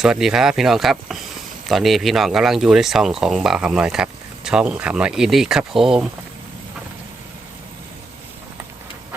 สวัสดีครับพี่น้องครับ ตอนนี้พี่น้องกำลังอยู่ในช่องของบ่าวหำน้อยครับ ช่องหำน้อยอินดี้ครับผม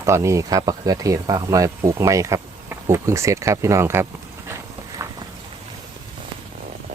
ตอนนี้ครับมะเขือเทศบ่าวหำน้อยปลูกไม่ครับปลูกเพิ่งเสร็จครับพี่น้องครับ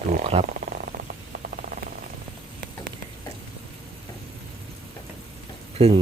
ดูครับเพิ่ง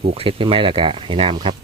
ปลูกเสร็จไม่ไหมล้วก็ให้น้ำครับ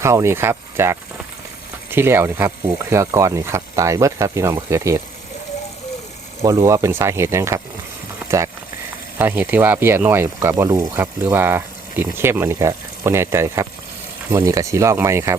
เขานี่ครับ จากที่แล้วนี่ครับปลูกเครือกรนี่ครับตายเบิดครับพี่น้องมะเขือเทศบ่รู้ว่าเป็นสาเหตุยังครับ จากสาเหตุที่ว่าเบี้ยน้อยกับบรูครับ หรือว่าดินเข้มอันนี้ก็บ่แน่ใจครับวันนี้ก็สีลอกใหม่ครับ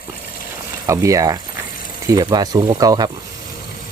เอาเบี้ยที่แบบว่าสูงกว่าเก่าครับ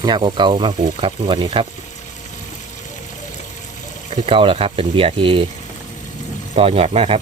ยากกว่าเก่ามาปลูกครับวันนี้ครับ คือเก่าแล้วครับ เป็นเบี้ยที่ต่อยอดมากครับ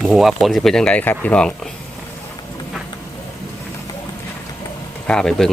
บฮูว่าผลจะเป็นยังไงครับพี่น้องพาไปเบิง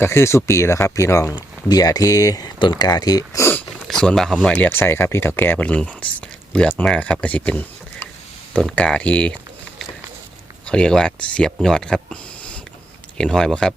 ก็คือสุปีแล้วครับ พี่น้องเบียร์ที่ต้นกาที่สวนบาหอมหน่อยเรียกใส่ครับ ที่เถาแก่เป็นเลือกมากครับก็จะเป็นต้นกาที่ เขาเรียกว่าเสียบยอดครับ เห็นห้อยบ่ครับ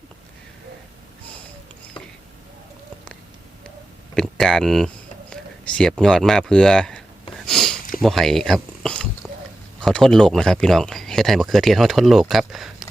เป็นการ เสียบยอดมาเพื่อบ่ให้ครับ เขาทนโรคนะครับ พี่น้องเฮ็ดให้มะเขือเทศเขาทนโรคครับ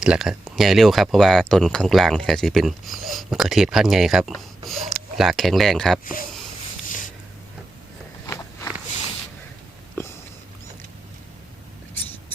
แล้วก็ใหญ่เร็วครับเพราะว่าต้นข้างกลางนี่ก็สิเป็นมะเขือเทศพันธุ์ใหญ่ครับรากแข็งแรงครับ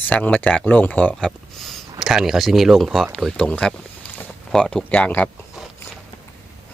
สั่งมาจากโรงเพาะครับทางนี้เขาสิมีโรงเพาะโดยตรงครับ เพาะทุกอย่างครับ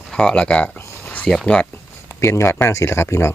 เพาะแล้วก็เสียบยอด เปลี่ยนยอดมากสิละครับพี่น้อง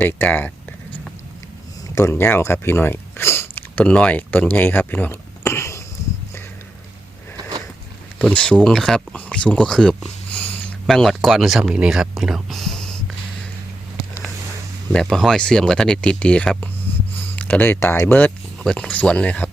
ได้กาดต้นเง่าวครับพี่น้อยต้นน้อยต้นใหญ่ครับพี่น้องต้นสูงนะครับ สูงกว่าคืบมางหวดก่อนซ้ำนี่นี่ครับพี่น้องแบบห้อยเสื่อมกับท่านได้ติดดีครับ ก็เลยตายเบิดเบิดสวนเลยครับ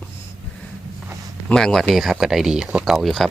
มากงวดนี้ครับก็ได้ดีกว่าเก่าอยู่ครับ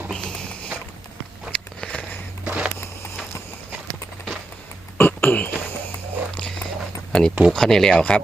อันนี้ปลูกขั้นในแล้วครับ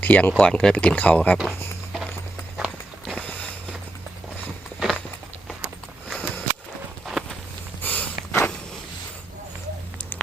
เที่ยงก่อนก็ได้ไปกินเขาครับ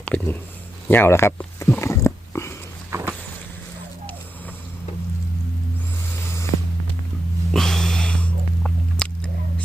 เป็นเหย้าแล้วครับ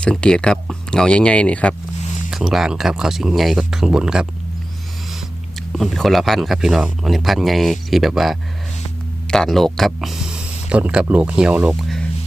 สังเกตครับเงาใหญ่ๆนี่ครับ ข้างล่างครับ เขาสิงใหญ่กว่าข้างบนครับ มันเป็นคนละพันธุ์ครับพี่น้องมันเป็นพันธุ์ใหญ่ที่แบบว่าต้านโรคครับ ต้นกับโรคเหี่ยวโรค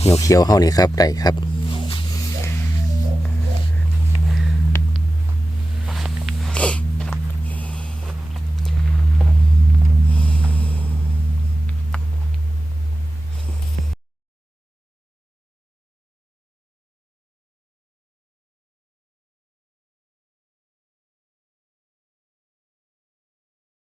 เหี่ยวเขียวเฮานี่ครับได้ครับ